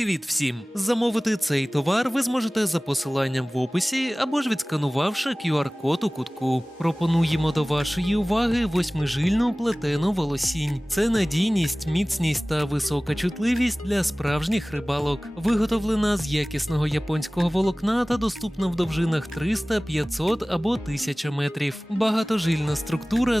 Привіт всім! Замовити цей товар ви зможете за посиланням в описі або ж відсканувавши QR-код у кутку. Пропонуємо до вашої уваги восьмижильну плетену волосінь. Це надійність, міцність та висока чутливість для справжніх рибалок. Виготовлена з якісного японського волокна та доступна в довжинах 300, 500 або 1000 метрів. Багатожильна структура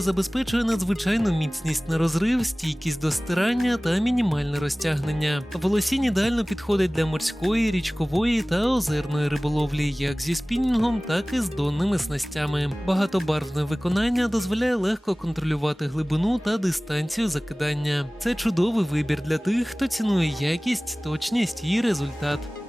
забезпечує надзвичайну міцність на розрив, стійкість до стирання та мінімальне розтягнення. Волосінь ідеально підходить для морської, річкової та озерної риболовлі, як зі спінінгом, так і з донними снастями. Багатобарвне виконання дозволяє легко контролювати глибину та дистанцію закидання. Це чудовий вибір для тих, хто цінує якість, точність і результат.